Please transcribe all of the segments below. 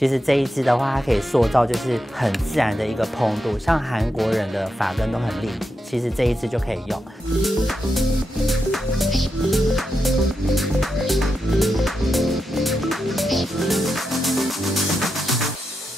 其实这一支的话，它可以塑造就是很自然的一个蓬度，像韩国人的发根都很立体，其实这一支就可以用。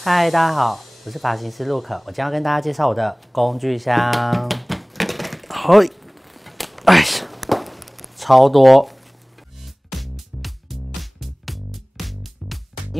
嗨，大家好，我是发型师 Look，我将要跟大家介绍我的工具箱。嘿，哎呀，超多。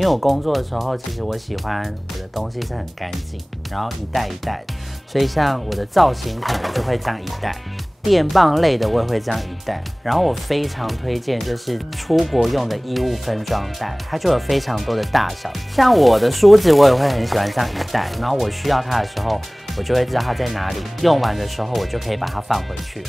因为我工作的时候，其实我喜欢我的东西是很干净，然后一袋一袋，所以像我的造型可能就会这样一袋。电棒类的我也会这样一袋，然后我非常推荐就是出国用的衣物分装袋，它就有非常多的大小。像我的梳子，我也会很喜欢这样一袋，然后我需要它的时候，我就会知道它在哪里，用完的时候我就可以把它放回去。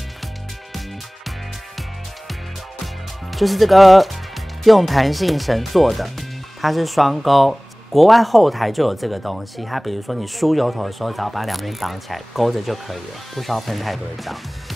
就是这个用弹性绳做的，它是双钩。国外后台就有这个东西，它比如说你梳油头的时候，只要把两边绑起来，勾着就可以了，不需要喷太多的胶。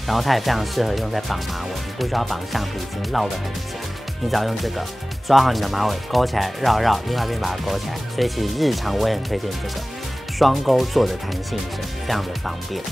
然后它也非常适合用在绑马尾，你不需要绑橡皮筋绕得很紧，你只要用这个抓好你的马尾，勾起来绕绕，另外一边把它勾起来。所以其实日常我也很推荐这个双钩做的弹性绳，非常的方便。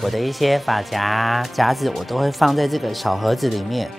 我的一些发夹夹子我都会放在这个小盒子里面。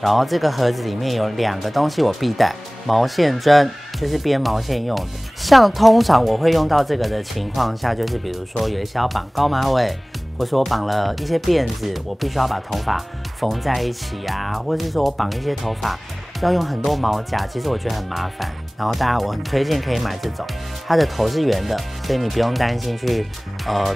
然后这个盒子里面有两个东西我必带，毛线针就是编毛线用的。像通常我会用到这个的情况下，就是比如说有一些要绑高马尾，或是我绑了一些辫子，我必须要把头发缝在一起啊，或者是说我绑一些头发要用很多毛夹，其实我觉得很麻烦。然后大家我很推荐可以买这种，它的头是圆的，所以你不用担心去呃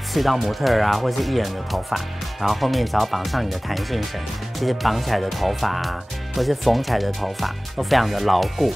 刺到模特儿啊或是艺人的头发。然后后面只要绑上你的弹性绳，其实绑起来的头发啊，或是缝起来的头发都非常的牢固。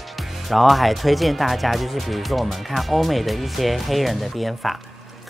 然后还推荐大家，就是比如说我们看欧美的一些黑人的编法，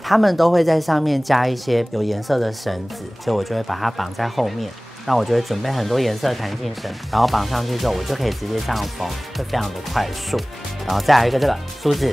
他们都会在上面加一些有颜色的绳子，所以我就会把它绑在后面。那我就会准备很多颜色弹性绳，然后绑上去之后，我就可以直接这样缝，会非常的快速。然后再来一个这个梳子，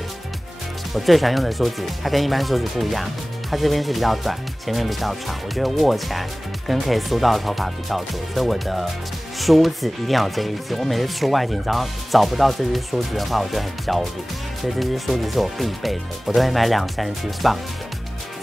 我最喜欢用的梳子，它跟一般梳子不一样。它这边是比较短，前面比较长，我觉得握起来跟可以梳到的头发比较多，所以我的梳子一定要这一支。我每次出外景，只要找不到这支梳子的话，我就很焦虑。所以这支梳子是我必备的，我都会买两三支放着。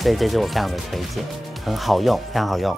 所以这支我非常的推荐，很好用，非常好用。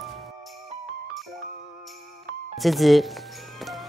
这支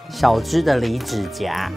小支的离指夹，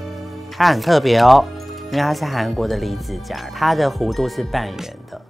它很特别哦，因为它是韩国的离子夹，它的弧度是半圆的。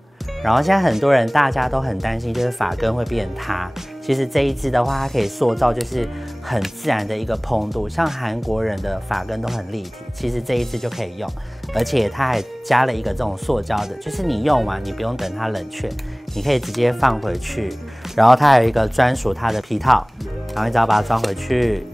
然后现在很多人大家都很担心，就是发根会变塌。其实这一支的话，它可以塑造就是很自然的一个蓬度，像韩国人的发根都很立体。其实这一支就可以用，而且它还加了一个这种塑胶的，就是你用完你不用等它冷却，你可以直接放回去。然后它有一个专属它的皮套，然后你只要把它装回去，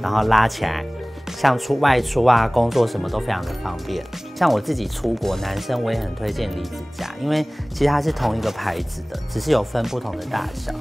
然后拉起来。像出外出啊，工作什么都非常的方便。像我自己出国，男生我也很推荐离子夹，因为其实它是同一个牌子的，只是有分不同的大小。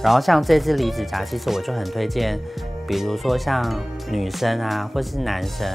然后像这支离子夹，其实我就很推荐，比如说像女生啊，或是男生，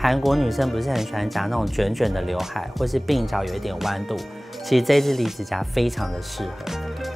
韩国女生不是很喜欢夹那种卷卷的刘海，或是鬓角有一点弯度，其实这支离子夹非常的适合，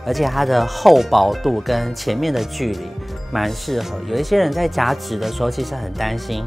而且它的厚薄度跟前面的距离。蛮适合，有一些人在夹纸的时候，其实很担心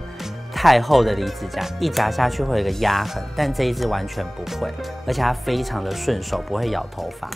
太厚的离子夹，一夹下去会有一个压痕，但这一支完全不会，而且它非常的顺手，不会咬头发。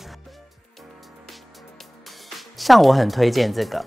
像我很推荐这个，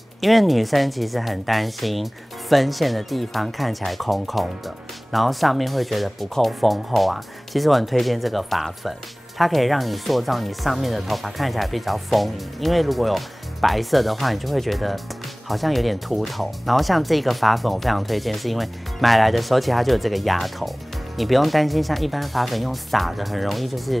因为女生其实很担心分线的地方看起来空空的，然后上面会觉得不够丰厚啊。其实我很推荐这个发粉，它可以让你塑造你上面的头发看起来比较丰盈，因为如果有白色的话，你就会觉得好像有点秃头。然后像这个发粉，我非常推荐，是因为买来的时候其实它就有这个压头，你不用担心像一般发粉用撒的，很容易就是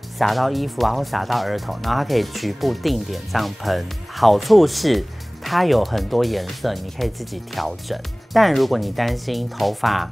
撒到衣服啊，或撒到额头。然后它可以局部定点这样喷，好处是它有很多颜色，你可以自己调整。但如果你担心头发，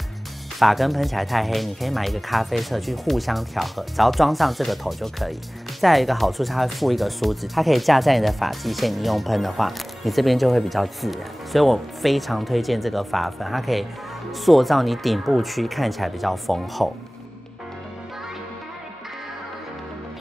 发根喷起来太黑，你可以买一个咖啡色去互相调和，只要装上这个头就可以。再一个好处是它会附一个梳子，它可以架在你的发际线，你用喷的话，你这边就会比较自然。所以我非常推荐这个发粉，它可以塑造你顶部区看起来比较丰厚。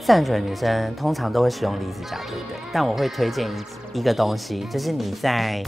散卷女生通常都会使用离子夹，对不对？但我会推荐一一个东西，就是你在。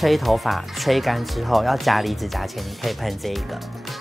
吹头发吹干之后要夹离子夹前，你可以喷这一个，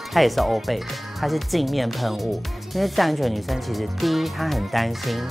它也是欧贝的，它是镜面喷雾。因为自然卷女生其实第一她很担心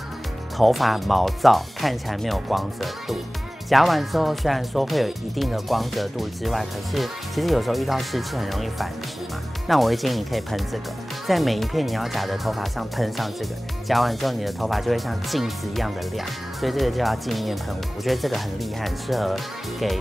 头发毛躁，看起来没有光泽度。夹完之后，虽然说会有一定的光泽度之外，可是其实有时候遇到湿气很容易反直嘛。那我会建议你可以喷这个，在每一片你要夹的头发上喷上这个，夹完之后你的头发就会像镜子一样的亮。所以这个就叫镜面喷雾，我觉得这个很厉害，适合给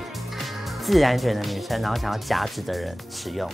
自然卷的女生，然后想要夹直的人使用。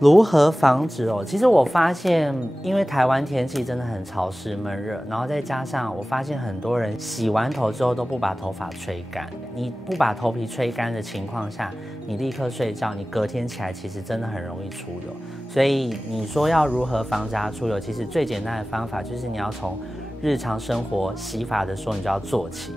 如何防止哦？其实我发现，因为台湾天气真的很潮湿闷热，然后再加上我发现很多人洗完头之后都不把头发吹干。你不把头皮吹干的情况下，你立刻睡觉，你隔天起来其实真的很容易出油。所以你说要如何防止出油？其实最简单的方法就是你要从日常生活洗发的时候你就要做起。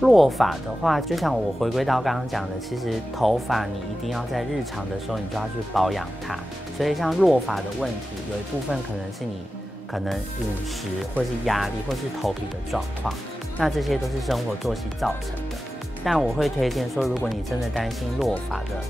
落发的话，就像我回归到刚刚讲的，其实头发你一定要在日常的时候，你就要去保养它。所以像落发的问题，有一部分可能是你可能饮食，或是压力，或是头皮的状况，那这些都是生活作息造成的。但我会推荐说，如果你真的担心落发的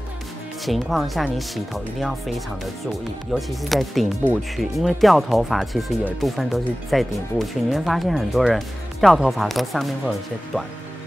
情况下，你洗头一定要非常的注意，尤其是在顶部区，因为掉头发其实有一部分都是在顶部区。你会发现很多人掉头发的时候，上面会有一些短。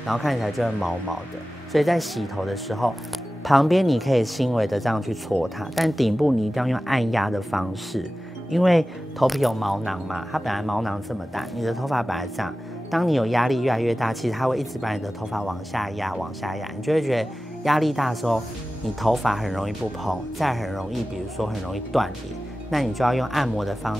然后看起来就会毛毛的，所以在洗头的时候，旁边你可以轻微的这样去搓它，但顶部你一定要用按压的方式，因为头皮有毛囊嘛，它本来毛囊这么大，你的头发本来这样，当你有压力越来越大，其实它会一直把你的头发往下压，往下压，你就会觉得压力大的时候，你头发很容易不蓬，再很容易，比如说很容易断裂，那你就要用按摩的方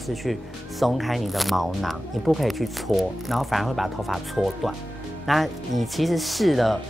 式去松开你的毛囊，你不可以去搓，然后反而会把头发搓断。那你其实试了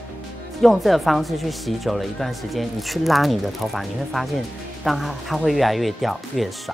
用这个方式去洗久了一段时间，你去拉你的头发，你会发现，当它它会越来越掉越少，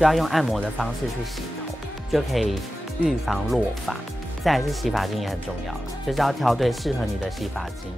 就要用按摩的方式去洗头，就可以预防落发。再来是洗发精也很重要，就是要挑对适合你的洗发精。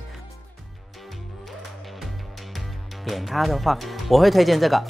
点它的话，我会推荐这个，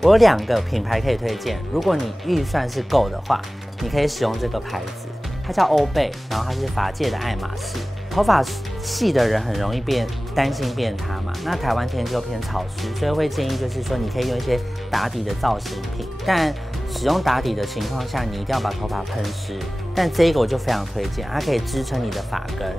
我有两个品牌可以推荐。如果你预算是够的话，你可以使用这个牌子。它叫欧贝，然后它是法界的爱马仕。头发细的人很容易变担心变塌嘛，那台湾天气又偏潮湿，所以会建议就是说你可以用一些打底的造型品。但使用打底的情况下，你一定要把头发喷湿。但这个我就非常推荐，它可以支撑你的发根。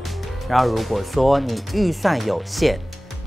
然后如果说你预算有限，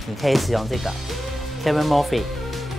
你可以使用这个 Kevin Murphy，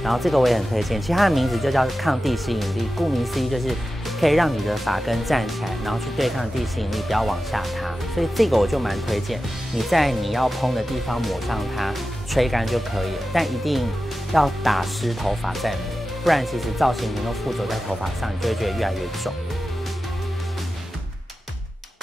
然后这个我也很推荐。其实它的名字就叫抗地吸引力，顾名思义就是。可以让你的发根站起来，然后去对抗地心引力，不要往下塌。所以这个我就蛮推荐你在你要蓬的地方抹上它，吹干就可以了。但一定要打湿头发再抹，不然其实造型品都附着在头发上，你就会觉得越来越重。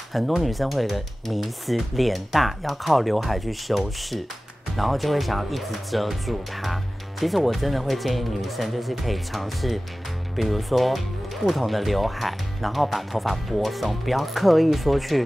很多女生会有个迷思，脸大要靠刘海去修饰，然后就会想要一直遮住它。其实我真的会建议女生就是可以尝试，比如说。不同的刘海，然后把头发拨松，不要刻意说去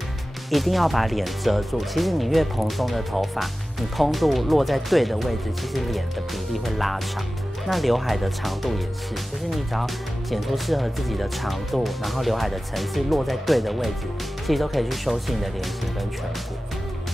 一定要把脸遮住。其实你越蓬松的头发，你蓬度落在对的位置，其实脸的比例会拉长。那刘海的长度也是，就是你只要剪出适合自己的长度，然后刘海的层次落在对的位置，其实都可以去修饰你的脸型跟颧骨。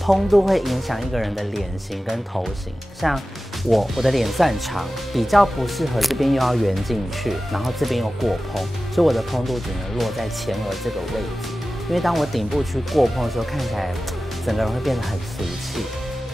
蓬度会影响一个人的脸型跟头型，像我，我的脸算长，比较不适合这边又要圆进去，然后这边又过蓬，所以我的蓬度只能落在前额这个位置。因为当我顶部去过蓬的时候，看起来整个人会变得很俗气。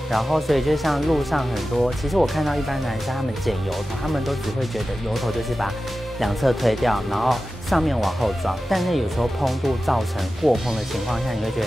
然后，所以就像路上很多，其实我看到一般男生他们剪油头，他们都只会觉得油头就是把两侧推掉，然后上面往后装。但是有时候蓬度造成过蓬的情况下，你会觉得。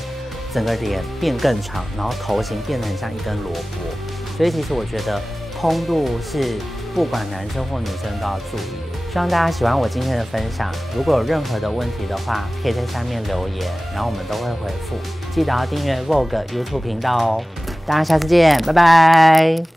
整个脸变更长，然后头型变得很像一根萝卜，所以其实我觉得蓬度是不管男生或女生都要注意。希望大家喜欢我今天的分享，如果有任何的问题的话，可以在下面留言，然后我们都会回复。记得要订阅 Vogue YouTube 频道哦。大家下次见，拜拜。